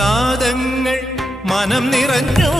നാദങ്ങൾ മനം നിറഞ്ഞു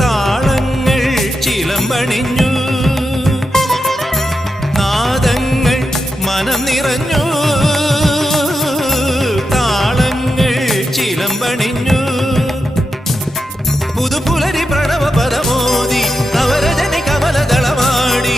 താളങ്ങൾ ചിലമ്പണിഞ്ഞു. നാദങ്ങൾ മനം നിറഞ്ഞു താളങ്ങൾ ചിലമ്പണിഞ്ഞു. പുതുപുലരി പ്രണവ പദമോദി നവരജനി അമര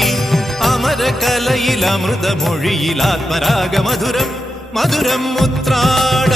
അമരകലയിൽ അമൃതമൊഴിയിൽ ആത്മരാഗ മധുരം മധുരം മുത്രാട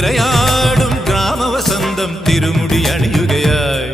പുത്തിരയാടും ഗ്രാമവസന്തം തിരുമുടി അണിയുകയായി.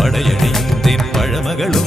പടയണിയും തെൻ പഴമകളും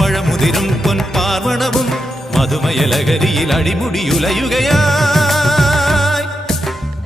പഴമുതിരും പൊൻപാർവണവും മധുമയലഹരിയിൽ അടിമുടിയുലയുകയായി.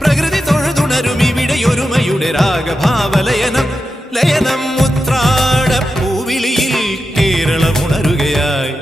പ്രകൃതി തൊഴുതുണരും ഇവിടെ ഒരുമയുടെ രാഗഭാവലയനം ലയനം മുത്രാട പൂവിളിയിൽ കേരളമുണരുകയായി.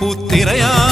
പുത്തിരയാ